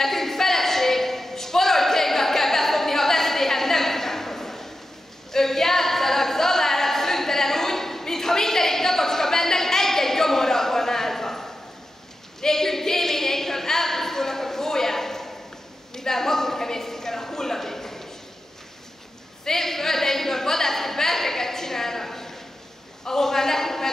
Nekünk felett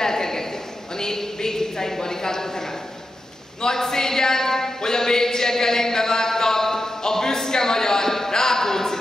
elkergették. A nép Bécs utcáig barikádolta meg. Nagy szégyen, hogy a bécsiek elénkbe vágtak a büszke magyar Rákóczi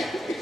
Thank you.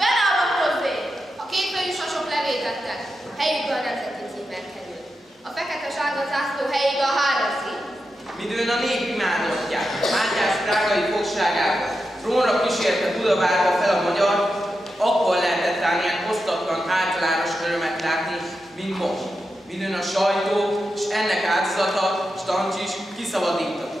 Stancsics kiszabadított.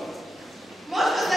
Most az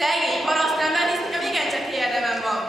Szegény parasztember hiszem, igencsak érdemem van.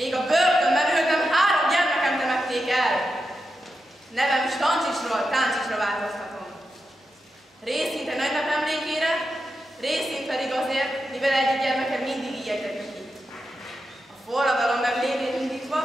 Még a börtönben ültem, három gyermekem temették el. Nevem Stancsicsról Táncsicsra változtatom. Részint a nagynap emlékére, részint pedig azért, mivel egyik gyermekem mindig ejtett ki. A forradalom meg lévén indítva,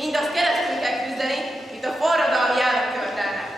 mindazt keresztül kell küzdeni, mint a forradalmi árak követelnek.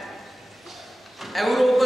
Európa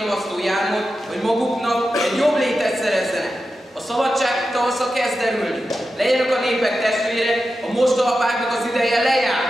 nyomasztó jármot, hogy maguknak egy jobb létet szerezzenek. A szabadság tavasza kezd derülni. Legyenek a népek testvére, a mostohapáknak az ideje lejár.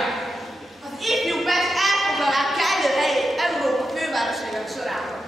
Az ifjú Pest elfoglalák kellő helyét Európa fővárosainak sorában.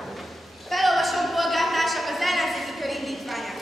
Felolvasom polgártársak az ellenzéki kör indítványát.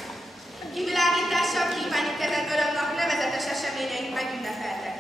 A kivilágítással kívánjuk ezen örömnap nevezetes eseményeit megünnepeltek.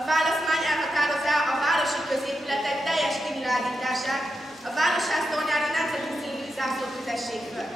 A választmány elhatározza a városi középületek teljes kivilágítását, a városház tornyára nemzeti színű zászló tüzessék föl.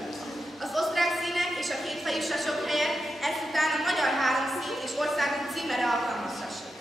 Az osztrák színek és a kétfejű sasok helyett ezután a magyar három szín és országunk címere alkalmazhassék.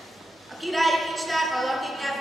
A királyi kincstár a latin nyelv